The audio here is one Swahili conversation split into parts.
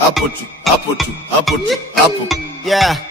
hapo tu hapo tu hapo tu hapo. Yeah.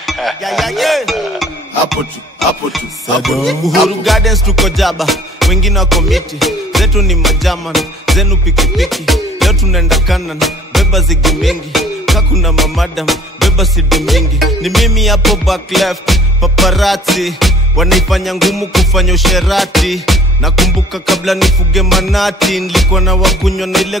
Yeah, yeah, yeah. hapo tu hapo tu hapo tu. Uhuru gardens tuko jaba wengine wako miti. Zetu ni majaman zenu pikipiki. Leo tunaenda kanan beba zigi mingi. Kakuna mamadam beba sidi mingi. Ni mimi hapo back left paparazzi. wanaifanya ngumu kufanya usherati nakumbuka kabla nifuge manati nilikuwa na wakunywa na ile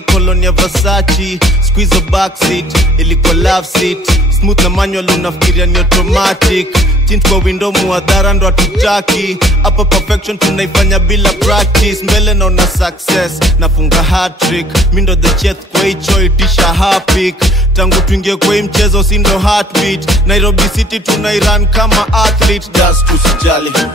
koloni ya vasachi squizo backseat ilikuwa love seat. Smooth na manual unafikiria ni automatic. Tint kwa window muadhara ndo atutaki hapa perfection tunaifanya bila practice. Mbele naona success nafunga hatrick mi ndo the chef kwa hicho itisha hapik tangu tuingie kwa mchezo si ndo heartbeat. Nairobi city tunairan kama athlete. Just usijali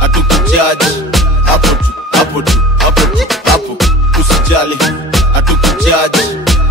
hatukujaji. Hapo tu hapo tu hapo tu hapo. Usijali hatukujaji.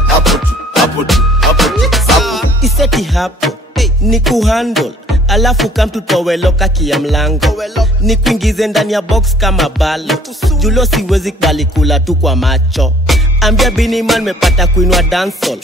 Hapo tu hapo tu hapo tu hapo. Iseti hapo ni kuhandle. Alafu kamtutoweloka kia mlango. Ni kuingize ndani ya box kama balo. Julo siwezi kbali kula tu kwa macho. Ambia biniman mepata kuinua dansol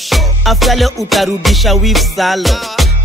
afyale utarudisha wif salo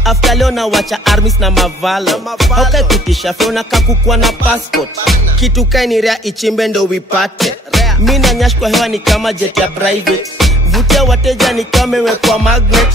afta leo nawacha armis na mavalo haukaikutisha feona kakukua na passport. Kitu kainirea ichimbe ndo wipate mi na nyash kwa hewa ni kama jet ya private. Vutia wateja ni kama kwa magnet.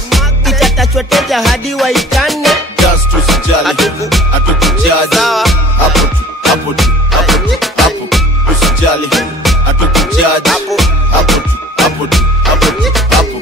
Itatachwa teja hadi waikane. Hapo tu hapo hapo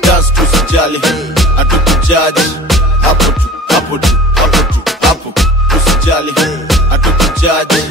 usijali hatukujaji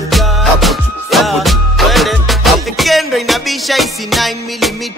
hapo tu hapo tu hapo tu. Hapo kendo inabisha isi 9 mm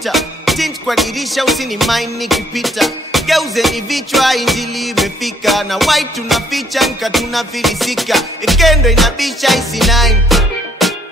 tint kwa dirisha usini mine nikipita. Geuzeni vichwa injili imefika. Na white tunaficha nka tunafilisika. Kendo inabisha isi 9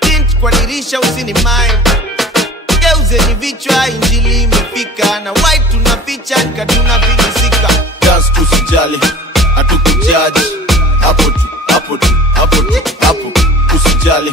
tint kwa dirisha usini mine. Geuzeni vichwa injili imefika. Na white tunaficha nka tunafilisika hapo tu hapo tu hapo, usijali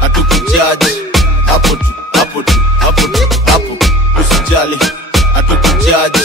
hatukujaji. Hapo tu hapo tu hapo tu hapo, usijali hatukujaji.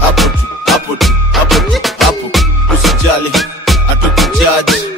Hapo tu hapo tu hapo tu hapo, usijali hatukujaji.